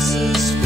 This is.